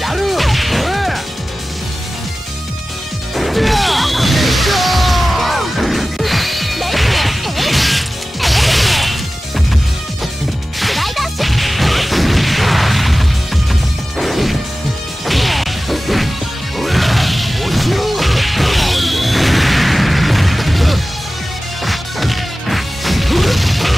やる。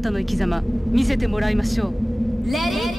なたの生き様見せてもらいましょう。レディ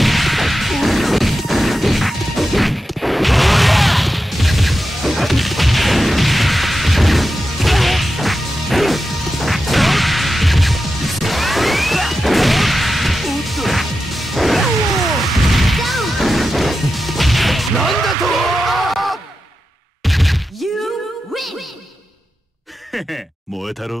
ठहरो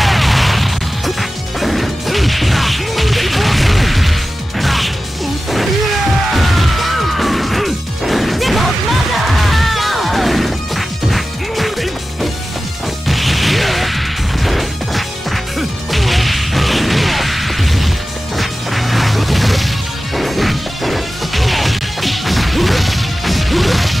や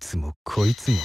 いつもこいつも。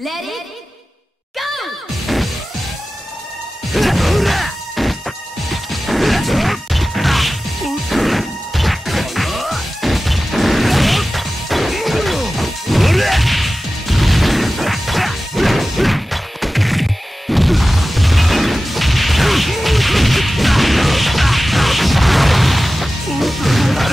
Let it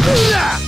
っ！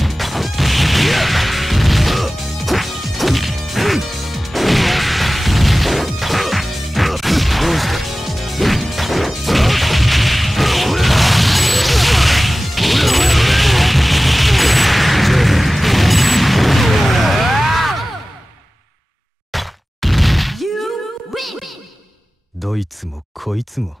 つも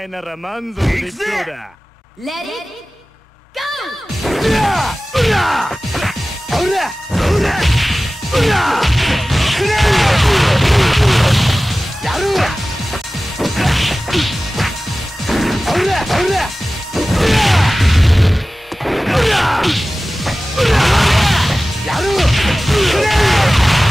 お前なら満足できそうだ Let it go!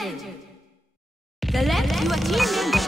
Challenge! Select your team member.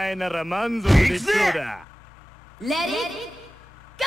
前なら満足できそうだ。Let it go!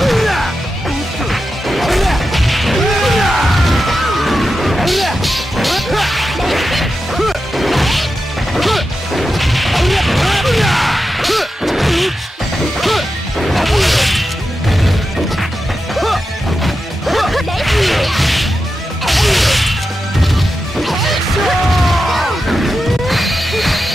う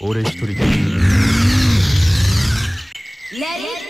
俺一人で Let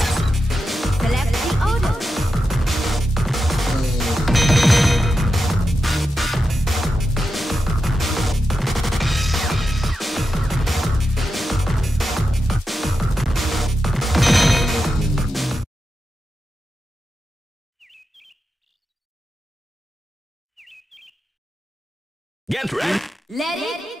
ゲットレ Let it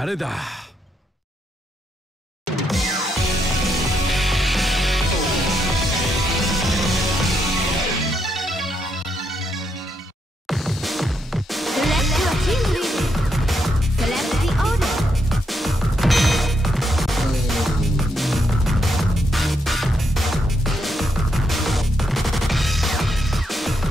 誰だ？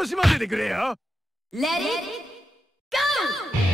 楽しませてくれよ。レディーゴー